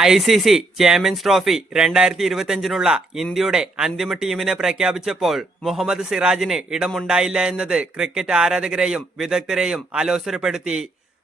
I C C champions trophy രണ്ടായിരത്തി ഇരുപത്തിയഞ്ചിനുള്ള ഇന്ത്യയുടെ അന്തിമ ടീമിനെ പ്രഖ്യാപിച്ചപ്പോൾ മുഹമ്മദ് സിറാജിന് ഇടമുണ്ടായില്ല എന്നത് ക്രിക്കറ്റ് ആരാധകരെയും വിദഗ്ധരെയും അലോസരപ്പെടുത്തി.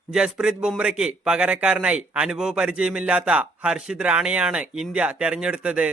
ജസ്പ്രീത് ബുംറയ്ക്ക് പകരക്കാരനായി അനുഭവ പരിചയമില്ലാത്ത ഹർഷിദ് റാണയാണ് ഇന്ത്യ തെരഞ്ഞെടുത്തത്.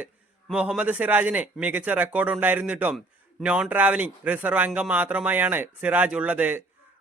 മുഹമ്മദ് സിറാജിന് മികച്ച റെക്കോർഡ് ഉണ്ടായിരുന്നിട്ടും നോൺ ട്രാവലിംഗ് റിസർവ് അംഗം മാത്രമായാണ് സിറാജ് ഉള്ളത്.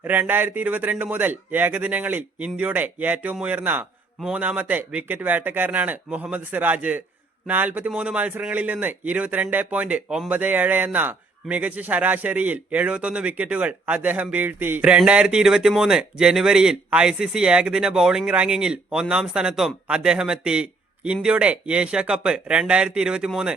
രണ്ടായിരത്തി ഇരുപത്തിരണ്ട് മുതൽ ഏകദിനങ്ങളിൽ ഇന്ത്യയുടെ ഏറ്റവും ഉയർന്ന മൂന്നാമത്തെ വിക്കറ്റ് വേട്ടക്കാരനാണ് മുഹമ്മദ് സിറാജ്. നാൽപ്പത്തിമൂന്ന് മത്സരങ്ങളിൽ നിന്ന് ഇരുപത്തിരണ്ട് പോയിന്റ് ഒമ്പത് ഏഴ് എന്ന മികച്ച ശരാശരിയിൽ എഴുപത്തൊന്ന് വിക്കറ്റുകൾ അദ്ദേഹം വീഴ്ത്തി. രണ്ടായിരത്തി ഇരുപത്തി മൂന്ന് ജനുവരിയിൽ ഐ സി സി ഏകദിന ബൗളിംഗ് റാങ്കിങ്ങിൽ ഒന്നാം സ്ഥാനത്തും അദ്ദേഹം എത്തി. ഇന്ത്യയുടെ ഏഷ്യ കപ്പ് രണ്ടായിരത്തി ഇരുപത്തി മൂന്ന്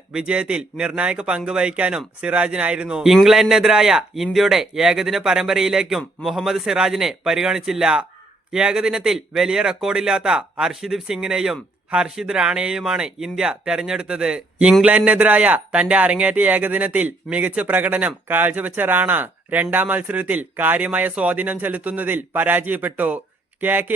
വിജയത്തിൽ നിർണായക പങ്ക് വഹിക്കാനും സിറാജിനായിരുന്നു. ഇംഗ്ലണ്ടിനെതിരായ ഇന്ത്യയുടെ ഏകദിന പരമ്പരയിലേക്കും മുഹമ്മദ് സിറാജിനെ പരിഗണിച്ചില്ല. ഏകദിനത്തിൽ വലിയ റെക്കോർഡില്ലാത്ത അർഷിദീപ് സിംഗിനെയും ഹർഷിദ് റാണയെയുമാണ് ഇന്ത്യ തെരഞ്ഞെടുത്തത്. ഇംഗ്ലണ്ടിനെതിരായ തന്റെ അരങ്ങേറ്റ ഏകദിനത്തിൽ മികച്ച പ്രകടനം കാഴ്ചവെച്ച റാണ രണ്ടാം മത്സരത്തിൽ കാര്യമായ സ്വാധീനം ചെലുത്തുന്നതിൽ പരാജയപ്പെട്ടു. കെ കെ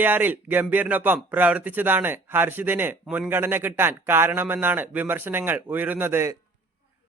ആറിൽ ഗംഭീറിനൊപ്പം പ്രവർത്തിച്ചതാണ് ഹർഷിദിന് മുൻഗണന കിട്ടാൻ കാരണമെന്നാണ് വിമർശനങ്ങൾ ഉയരുന്നത്.